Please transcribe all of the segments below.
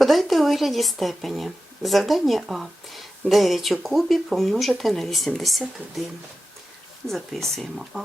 Подайте у вигляді степені. Завдання А. 9 у кубі помножити на 81. Записуємо А.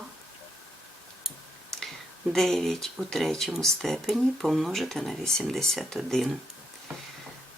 9 у третьому степені помножити на 81.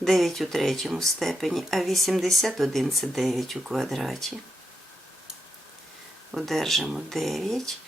9 у третьому степені, а 81 це 9 у квадраті. Одержимо 9.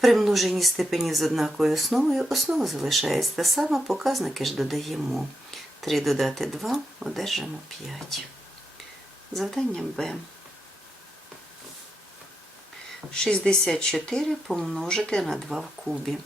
При множенні степенів з однаковою основою основа залишається та сама, показники ж додаємо. 3 додати 2, одержимо 5. Завдання Б. 64 помножити на 2 в кубі.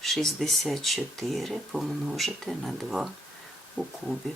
64 помножити на 2 у кубі.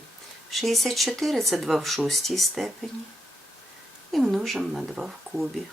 64 це 2 в шостій степені. І множимо на 2 в кубі.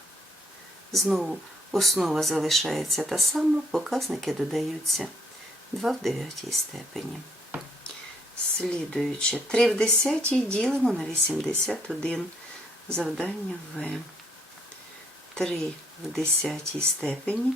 Знову основа залишається та сама, показники додаються 2 в дев'ятій степені. Слідуюче, 3 в 10 ділимо на 81. Завдання В. 3 в 10 степені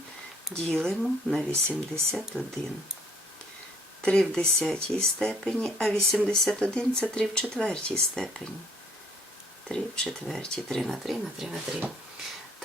ділимо на 81. 3 в 10 степені, а 81 це 3 в четвертій степені. 3 в четвертій, 3 на 3 на 3 на 3.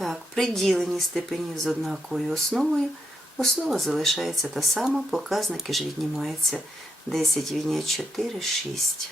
Так, при діленні степенів з однаковою основою основа залишається та сама, показники ж віднімаються 10 відняти 4, 6.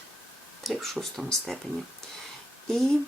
3 в шостому степені. І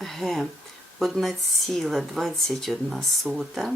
Г 1,21 сота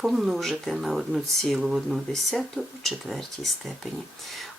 помножити на 1,1 у четвертій степені.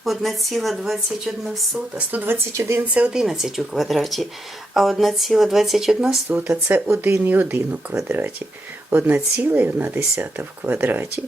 1,21 121 це 11 у квадраті, а 1,21 це 1,1 у квадраті. 1,1 в квадраті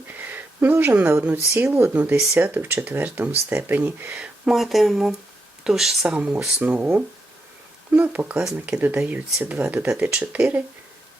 множимо на 1,1 в четвертому степені. Матимемо ту ж саму основу. Ну, показники додаються 2 додати 4,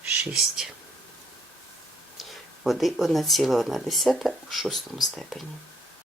6. 1,1 у шостому степені.